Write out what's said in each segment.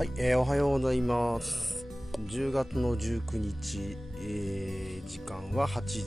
はい、えー、おはようございます。10月の19日、えー、時間は8時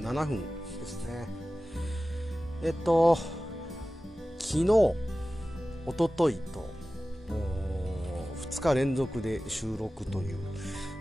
7分ですね。えっと昨日おとといと2日連続で収録という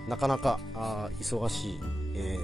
なかなかあ忙しい、えー、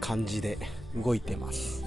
感じで動いてます。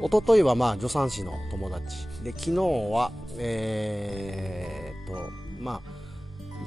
おとといはまあ助産師の友達。で昨日はえー、っとまあ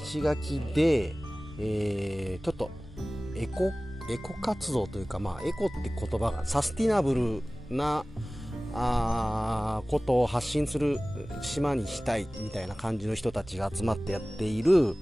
石垣で、えー、ちょっとエコエコ活動というか、まあ、エコって言葉がサスティナブルなあことを発信する島にしたいみたいな感じの人たちが集まってやっている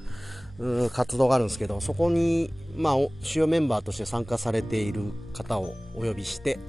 活動があるんですけどそこに、まあ、主要メンバーとして参加されている方をお呼びして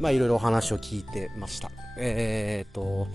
まあいろいろお話を聞いてました。えー、っと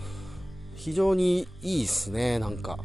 非常にいいですねなんか。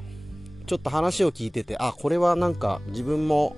ちょっと話を聞いててあこれはなんか自分も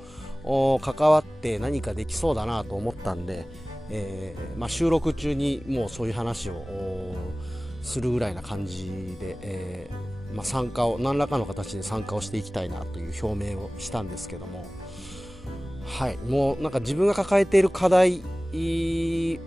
関わって何かできそうだなと思ったんで、えー、まあ、収録中にもうそういう話をするぐらいな感じで、えー、まあ、参加を何らかの形で参加をしていきたいなという表明をしたんですけどもはいもうなんか自分が抱えている課題に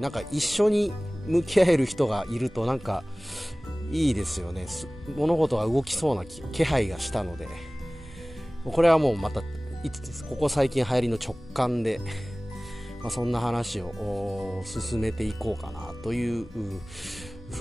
なんか一緒に向き合える人がいるとなんかいいですよね。物事が動きそうな気配がしたので。これはもうまたここ最近流行りの直感で まそんな話を進めていこうかなという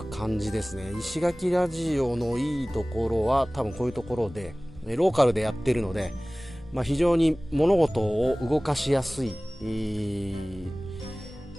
感じですね。石垣ラジオのいいところは多分こういうところでローカルでやってるので、まあ、非常に物事を動かしやすい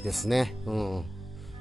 ですね、うん、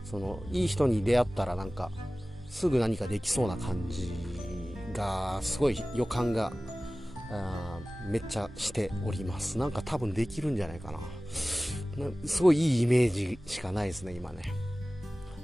そのいい人に出会ったらなんかすぐ何かできそうな感じがすごい予感があめっちゃしております。なんか多分できるんじゃないかな。すごいいいイメージしかないですね今ね。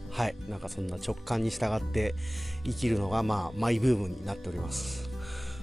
はい。なんかそんな直感に従って生きるのがまあマイブームになっております。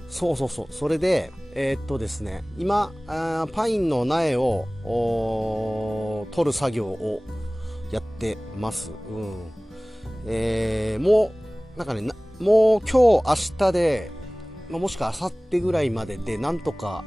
そうそうそう。それでえー、っとですね。今あパインの苗を取る作業をやってます。うん。えー、もう、なんかね、もう今日、明日で、まあ、もしくは明後日ぐらいまでで、なんとか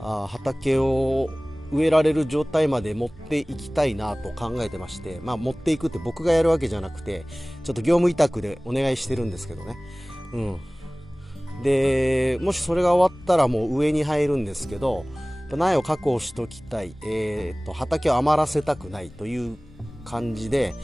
あ畑を植えられる状態まで持っていきたいなと考えてまして、まあ、持っていくって僕がやるわけじゃなくて、ちょっと業務委託でお願いしてるんですけどね。うん。で、もしそれが終わったらもう上に入るんですけど、苗を確保しておきたい、えーと、と畑を余らせたくないという感じで、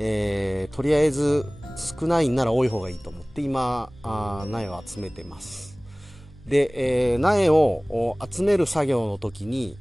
えー、とりあえず少ないんなら多い方がいいと思って今あ苗を集めてます。で、えー、苗を集める作業の時に、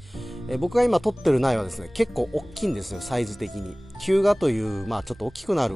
えー、僕が今取ってる苗はですね結構大きいんですよサイズ的に。球芽という、まあ、ちょっと大きくなる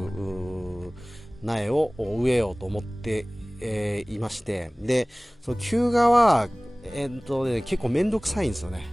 苗を植えようと思って、えー、いまして。でその球芽は、えーとね、結構面倒くさいんですよね、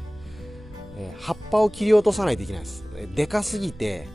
え葉っぱを切り落とさないといけないです。でかすぎて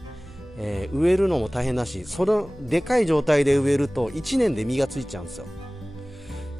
えー、植えるのも大変だしそのでかい状態で植えると1年で実がついちゃうんですよ。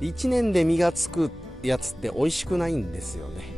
1年で実がつくやつって美味しくないんですよね。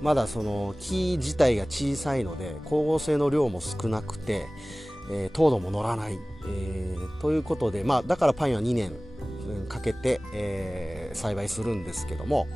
まだその木自体が小さいので光合成の量も少なくて、えー、糖度も乗らない、えー、ということで、まあ、だからパインは2年かけて、えー、栽培するんですけども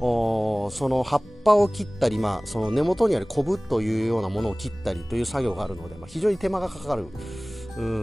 その葉っぱを切ったり、まあ、その根元にあるコブというようなものを切ったりという作業があるので、まあ、非常に手間がかかる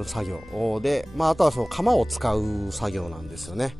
作業で、まあ、あとはその鎌を使う作業なんですよね。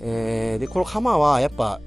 えー、でこの鎌はやっぱ、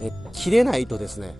え切れないとですね、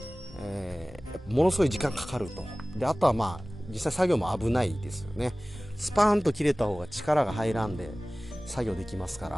えー、ものすごい時間かかると。であとはまあ実際作業も危ないですよね。スパーンと切れた方が力が入らんで作業できますから。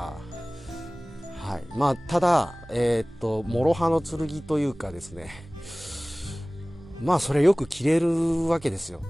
はい。まあ、ただ、えー、っと諸刃の剣というかですねまあそれよく切れるわけですよ。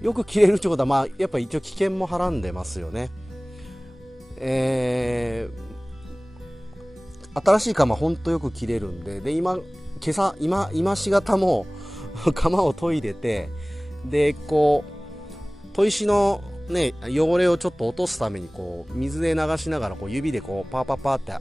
よく切れるってことは、まあ、やっぱ一応危険もはらんでますよね。えー、新しい釜ほんとよく切れるんでで今今朝今今しがたも 釜を研いでてでこう砥石のね、汚れをちょっと落とすためにこう水で流しながらこう指でこうパーパーパーって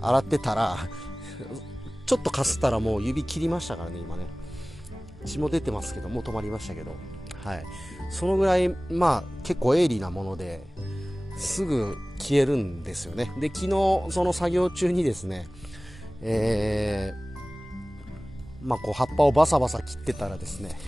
洗ってたらちょっとかすったらもう指切りましたからね今ね。血も出てますけどもう止まりましたけど。はい。そのぐらいまあ結構鋭利なものですぐ消えるんですよね。で昨日その作業中にですねえー、まあ、こう葉っぱをバサバサ切ってたらですね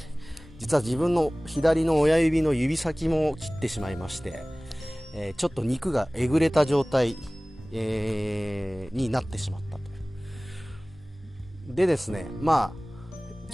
実は自分の左の親指の指先も切ってしまいまして、えー、ちょっと肉がえぐれた状態、えー、になってしまったと。でですねまあ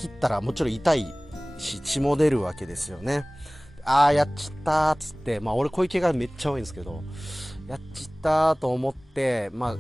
切ったらもちろん痛いし血も出るわけですよね。ああやっちったっつってまあ俺小池がめっちゃ多いんですけどやっちったと思ってまあ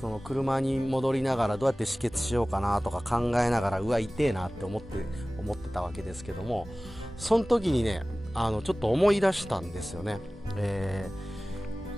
その車に戻りながらどうやって止血しようかなとか考えながらうわ痛えなって思って思ってたわけですけどもその時にねあのちょっと思い出したんですよね、え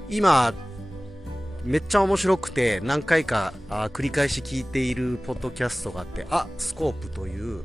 ー、今めっちゃ面白くて何回かあ繰り返し聞いているポッドキャストがあってあスコープという、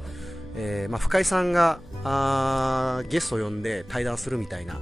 えーまあ、深井さんがあゲストを呼んで対談するみたいな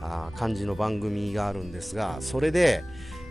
あ感じの番組があるんですがそれで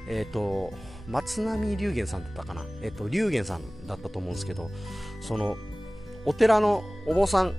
え、ー、と松並龍玄さんだったかな、えっと、龍玄さんだったと思うんですけど、その、お寺のお坊さん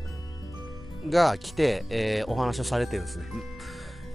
が来て、えー、お話をされてるんですね。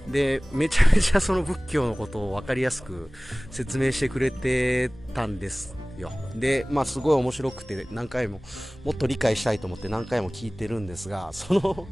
で、めちゃめちゃその仏教のことを分かりやすく説明してくれてたんですよ。で、まあすごい面白くて何回も、もっと理解したいと思って何回も聞いてるんですが、その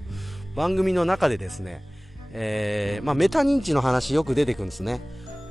番組の中でですね、えー、まあ、メタ認知の話よく出てくるんですね。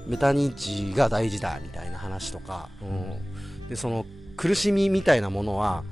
メタ認知が大事だみたいな話とか、うん、でその苦しみみたいなものは、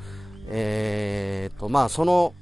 えーとまあ、その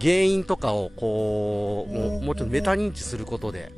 原因とかをこうもうもうちょっとメタ認知することで、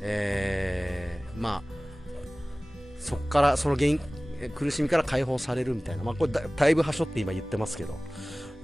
えー、まあそこからその原因苦しみから解放されるみたいな、まあ、これだいぶはしょって今言ってますけど、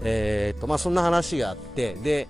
えーとまあ、そんな話があってで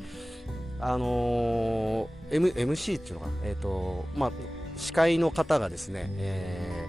あのー、M、MC っていうのかな、えーとまあ、司会の方がですね、え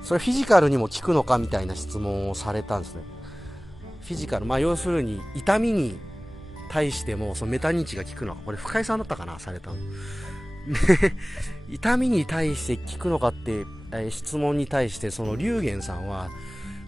ー、それフィジカルにも効くのかみたいな質問をされたんですね。フィジカル、まあ、要するに痛みに対してもそのメタ認知が効くのか、これ深井さんだったかな、された。痛みに対して効くのかって、え、質問に対してその龍玄さんは、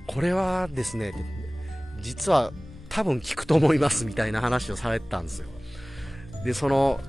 これはですね、実は多分効くと思いますみたいな話をされてたんですよ。で、その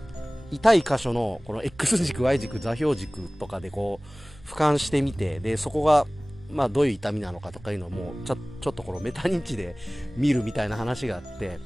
痛い箇所のこの X 軸 Y 軸座標軸とかでこう俯瞰してみてでそこがまあどういう痛みなのかとかいうのもちょちょっとこのメタ認知で見るみたいな話があって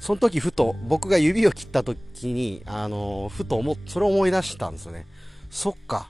その時ふと僕が指を切った時にあのふと思それを思い出したんですよね。そっか。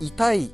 痛い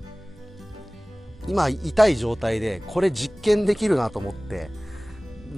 今痛い状態でこれ実験できるなと思って。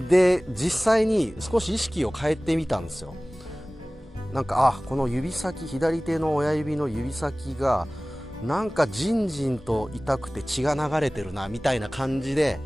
で実際に少し意識を変えてみたんですよ。なんかあこの指先左手の親指の指先がなんかじんじんと痛くて血が流れてるなみたいな感じで、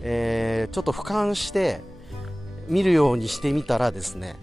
えー、ちょっと俯瞰して見るようにしてみたらですね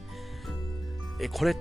えこれ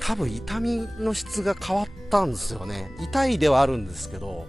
多分痛みの質が変わったんですよね。痛いではあるんですけど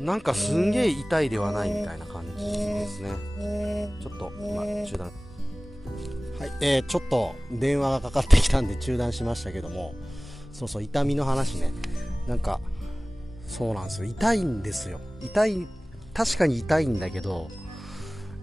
なんかすんげえ痛いではないみたいな感じですね。ちょっと今中断。はい、えー、ちょっと電話がかかってきたんで中断しましたけども、そうそう、痛みの話ね、なんか、そうなんですよ、痛いんですよ。痛い、確かに痛いんだけど、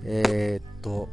えー、っと、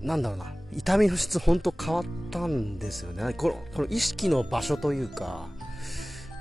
なんだろうな、痛みの質、ほんと変わったんですよね。このこの意識の場所というか、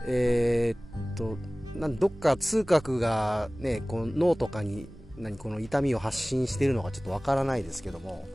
えー、っと、なんどっか痛覚がね、この脳とかに何この痛みを発信しているのかちょっとわからないですけども、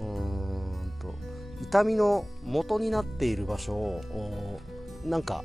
うんと痛みの元になっている場所をなんか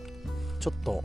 ちょっと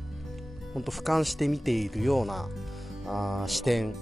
本当俯瞰して見ているようなあ視点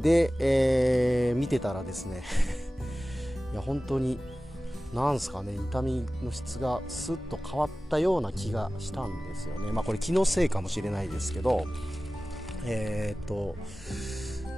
で、えー、見てたらですねいや本当になんすかね痛みの質がスッと変わったような気がしたんですよね。まあこれ気のせいかもしれないですけどえー、っと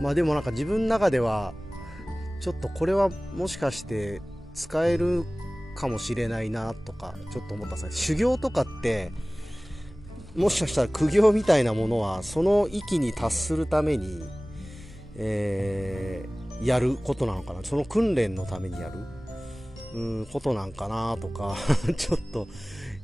まあでもなんか自分の中ではちょっとこれはもしかして使えるかもしれないなとかちょっと思ったんです修行とかってもしかしたら苦行みたいなものはその域に達するために、えー、やることなのかな。その訓練のためにやる。うんことなんかなとか ちょっと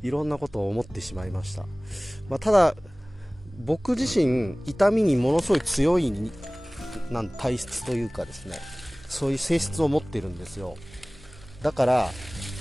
いろんなことを思ってしまいました、まあ、ただ僕自身痛みにものすごい強いなん体質というかですね。そういう性質を持ってるんですよ。だから、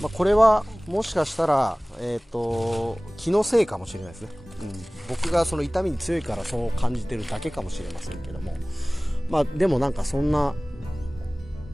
まあ、これはもしかしたら、えーと、気のせいかもしれないですね、うん、僕がその痛みに強いからそう感じてるだけかもしれませんけども、まあ、でもなんかそんな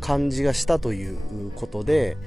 感じがしたということで、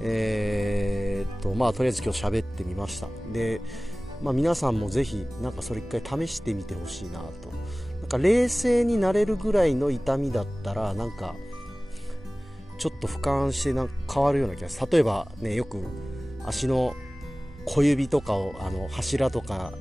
えー、っとまあ、とりあえず今日喋ってみました。で、まあ、皆さんもぜひなんかそれ一回試してみてほしいなと。なんか冷静になれるぐらいの痛みだったらなんかちょっと俯瞰してなんか変わるような気がする。例えばねよく足の小指とかをあの柱とか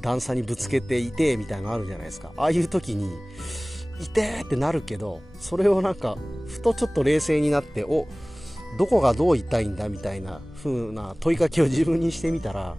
段差にぶつけていてみたいなのあるじゃないですか。ああいう時にいてってなるけどそれをなんかふとちょっと冷静になっておどこがどう痛いんだみたいな風な問いかけを自分にしてみたら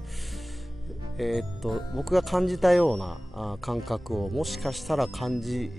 えー、っと僕が感じたようなあ感覚をもしかしたら感じ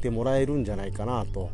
てもらえるんじゃないかなと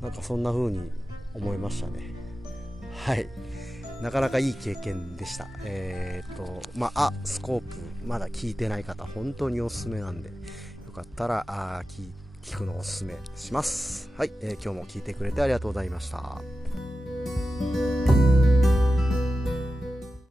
なんかそんな風に思いましたね。はい。なかなかいい経験でした。えー、っとまあスコープまだ聞いてない方本当におすすめなんでよかったらあ聞いて聞くのをおすすめします。はい、えー、今日も聞いてくれてありがとうございました。